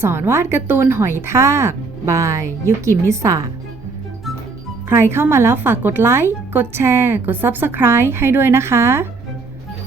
สอนวาดการ์ตูนหอยทาก บาย ยุกิมิสะใครเข้ามาแล้วฝากกดไลค์ กดแชร์ กด Subscribe ให้ด้วยนะคะ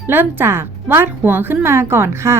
เริ่มจากวาดหัวขึ้นมาก่อนค่ะ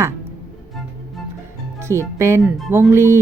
ขีดเป็นวงรี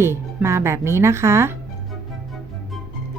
มาแบบนี้นะคะ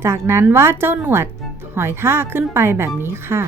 จากนั้นวาดเจ้าหนวดหอยทากขึ้นไปแบบนี้ค่ะ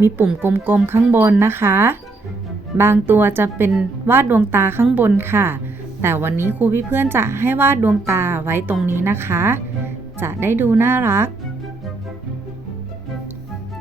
มีปุ่มกลมๆข้างบนนะคะ บางตัวจะเป็นวาดดวงตาข้างบนค่ะ แต่วันนี้ครูพี่เพื่อนจะให้วาดดวงตาไว้ตรงนี้นะคะ จะได้ดูน่ารัก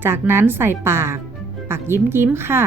จากนั้นใส่ปาก ปากยิ้มยิ้มๆค่ะ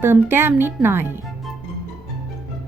เติมแก้มนิดหน่อย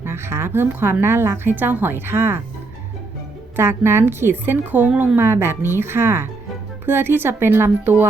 นะคะ เพิ่มความน่ารักให้เจ้าหอยทาก จากนั้นขีดเส้นโค้งลงมาแบบนี้ค่ะ เพื่อที่จะเป็นลำตัว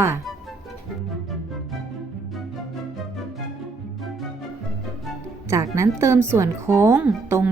จากนั้นเติมส่วนโค้งตรง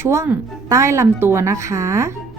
ช่วงใต้ลำตัวนะคะ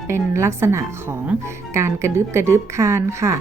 เป็นลักษณะของการกระดึบกระดึบคานค่ะ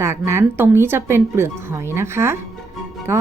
จากนั้นตรงนี้จะเป็นเปลือกหอยนะคะ ก็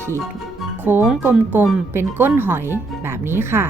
ขีดโค้งกลมๆเป็นก้นหอยแบบนี้ค่ะ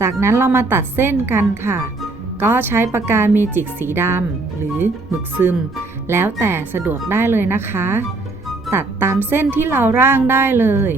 จากนั้นเรามาตัดเส้นกันค่ะ ก็ใช้ปากกาเมจิกสีดำหรือหมึกซึม แล้วแต่สะดวกได้เลยนะคะ ตัดตามเส้นที่เราร่างได้เลย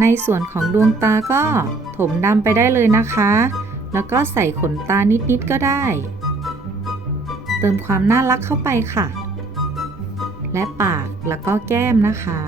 ในส่วนของดวงตาก็ถมดำไปได้เลยนะคะ แล้วก็ใส่ขนตานิดๆก็ได้ เติมความน่ารักเข้าไปค่ะ และปากแล้วก็แก้มนะคะ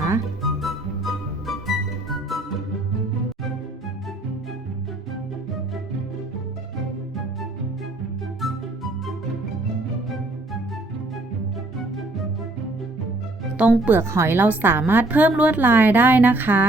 ตรงเปลือกหอยเราสามารถเพิ่มลวดลายได้นะคะ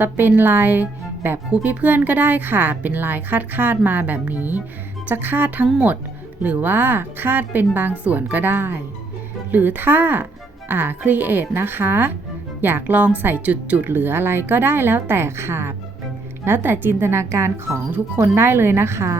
จะเป็นลายแบบครูพี่เพื่อนก็ได้ค่ะ เป็นลายคาดคาดมาแบบนี้ จะคาดทั้งหมด หรือว่าคาดเป็นบางส่วนก็ได้ หรือถ้าอ่าครีเอทนะคะ อยากลองใส่จุดๆหรืออะไรก็ได้แล้วแต่ค่ะ แล้วแต่จินตนาการของทุกคนได้เลยนะคะ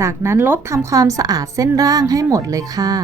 จากนั้นลบทำความสะอาดเส้นร่างให้หมดเลยค่ะ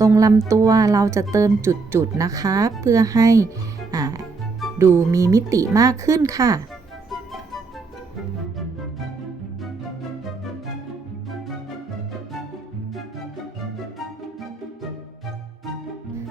ตรงลำตัวเราจะเติมจุดๆนะคะ เพื่อให้ดูมีมิติมากขึ้นค่ะ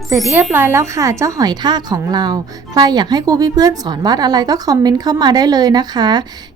เสร็จเรียบร้อยแล้วค่ะ เจ้าหอยทากของเรา ใครอยากให้ครูพี่เพื่อนสอนวาดอะไรก็คอมเมนต์เข้ามาได้เลยนะคะ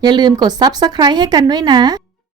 อย่าลืมกด Subscribe ให้กันด้วยนะ